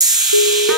Música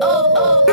oh, oh. oh.